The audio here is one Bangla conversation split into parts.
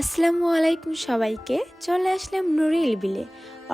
আসসালামু আলাইকুম সবাইকে, চলে আসলাম নুরিল বিলে,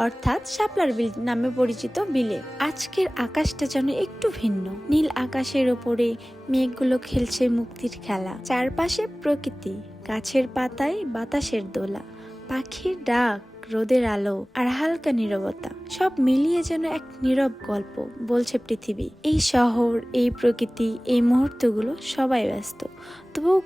অর্থাৎ শাপলার বিল নামে পরিচিত বিলে। আজকের আকাশটা যেন একটু ভিন্ন। নীল আকাশের ওপরে মেঘগুলো খেলছে মুক্তির খেলা। চারপাশে প্রকৃতি, গাছের পাতায় বাতাসের দোলা, পাখির ডাক রোদের আলো আর হালকা নীরবতা। সব মিলিয়ে যেন এক নীরব গল্প, বলছে পৃথিবী। এই শহর, এই প্রকৃতি, এই মুহূর্তগুলো সবাই ব্যস্ত। তবুও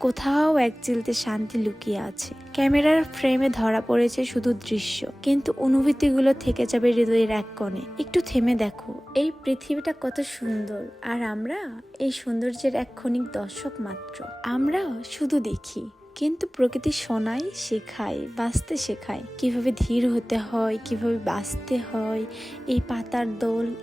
কোথাও এক চিলতে শান্তি লুকিয়ে আছে। ক্যামেরার ফ্রেমে ধরা পড়েছে শুধু দৃশ্য। কিন্তু অনুভূতিগুলো থেকে যাবে হৃদয়ের এক কোণে। একটু থেমে দেখো, এই পৃথিবীটা কত সুন্দর। আর আমরা এই সৌন্দর্যের এক ক্ষণিক দর্শক মাত্র। আমরা শুধু দেখি। কিন্তু প্রকৃতি শোনায়, শেখায়, বাঁচতে শেখায়। কীভাবে ধীর হতে হয়, কীভাবে বাঁচতে হয়, এই পাতার দোল,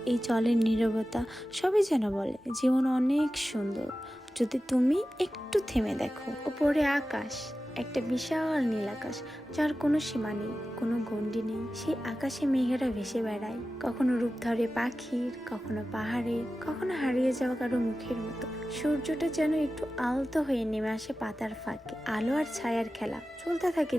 এই জলের নীরবতা, সবই যেন বলে। জীবন অনেক সুন্দর। যদি তুমি একটু থেমে দেখো, ওপরে আকাশ। একটা বিশাল নীল আকাশ, যার কোনো সীমা নেই, কোনো গণ্ডি নেই। সেই আকাশে মেঘেরা ভেসে বেড়ায়। কখনো রূপ ধরে পাখির, কখনো পাহাড়ে, কখনো হারিয়ে যাওয়া কারও মুখের মতো। সূর্যটা যেন একটু আলতো হয়ে নেমে আসে পাতার ফাঁকে, আলো আর ছায়ার খেলা। চলতে থাকে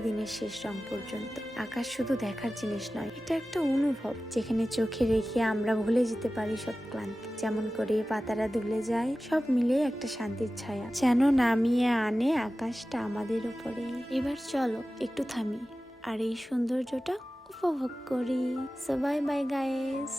দিনের শেষ রং পর্যন্ত। আকাশ শুধু দেখার জিনিস নয়, এটা একটা অনুভব, যেখানে চোখে রেখে আমরা ভুলে যেতে পারি সব ক্লান্তি। যেমন করে পাতারা দুলে যায়, সব মিলে একটা শান্তির ছায়া। যেন নামিয়ে আনে আকাশটা আমাদের উপরে এবার চলো একটু থামি। আর এই সৌন্দর্যটা উপভোগ করি। সবাই বাই গায়েস